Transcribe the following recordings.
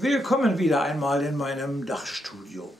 Willkommen wieder einmal in meinem Dachstudio.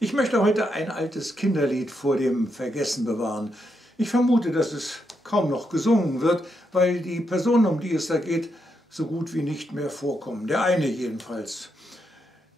Ich möchte heute ein altes Kinderlied vor dem Vergessen bewahren. Ich vermute, dass es kaum noch gesungen wird, weil die Personen, um die es da geht, so gut wie nicht mehr vorkommen. Der eine jedenfalls.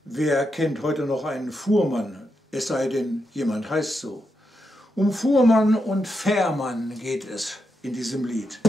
Wer kennt heute noch einen Fuhrmann, es sei denn, jemand heißt so. Um Fuhrmann und Fährmann geht es in diesem Lied.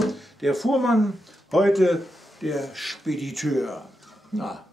Der Fuhrmann, heute der Spediteur. Na,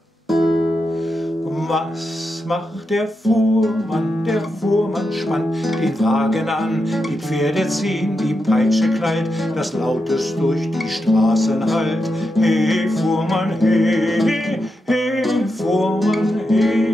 was macht der Fuhrmann? Der Fuhrmann spannt den Wagen an, die Pferde ziehen, die Peitsche knallt, das Lautes durch die Straßen hallt. He, Fuhrmann, he, he, he, Fuhrmann, he.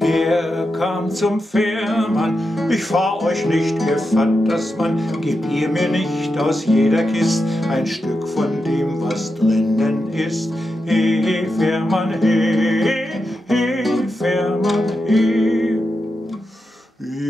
Er kam zum Fährmann, ich fahr euch nicht, ihr Vatersmann, gebt ihr mir nicht aus jeder Kist ein Stück von dem, was drinnen ist. He, Fährmann, he,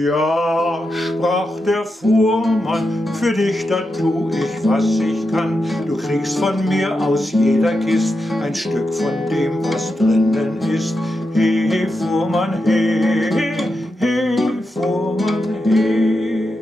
Ja, sprach der Fuhrmann, für dich da tu ich, was ich kann. Du kriegst von mir aus jeder Kist ein Stück von dem, was drinnen ist. He, Fuhrmann, he, he, he, Fuhrmann, he.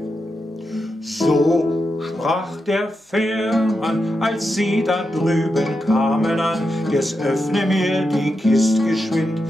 So sprach der Fährmann, als sie da drüben kamen an, jetzt öffne mir die Kist geschwind,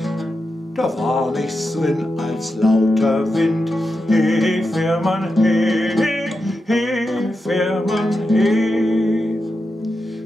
da war nichts drin als lauter Wind. He, Fährmann, he, he, he, Fährmann, he.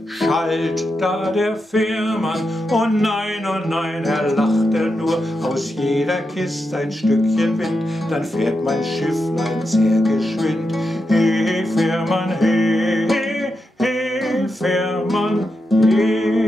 Schalt da der Fährmann, oh nein, oh nein, er lachte nur, aus jeder Kiste ein Stückchen Wind, dann fährt mein Schifflein sehr geschwind. He, Fährmann, he, he, he, Fährmann, he.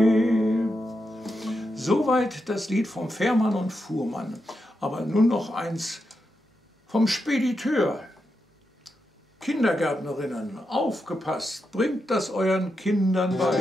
Soweit das Lied vom Fährmann und Fuhrmann. Aber nun noch eins vom Spediteur. Kindergärtnerinnen, aufgepasst, bringt das euren Kindern bei.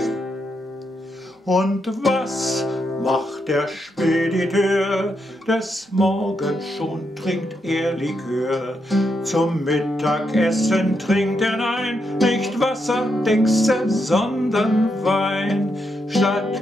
Und was macht der Spediteur? Des Morgens schon trinkt er Likör. Zum Mittagessen trinkt er nein, nicht Wasser, denkst du, sondern Wein. Statt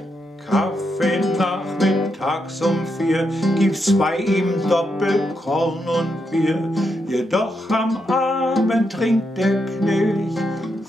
Kaffee nachmittags um vier gibt's bei ihm Doppelkorn und Bier. Jedoch am Abend trinkt der Knilch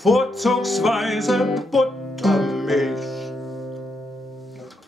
vorzugsweise Buttermilch.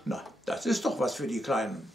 Na, das ist doch was für die Kleinen.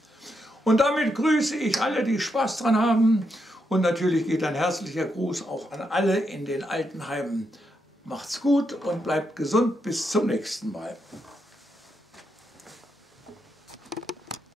Und damit grüße ich alle, die Spaß dran haben. Und natürlich geht ein herzlicher Gruß auch an alle in den Altenheimen. Macht's gut und bleibt gesund. Bis zum nächsten Mal.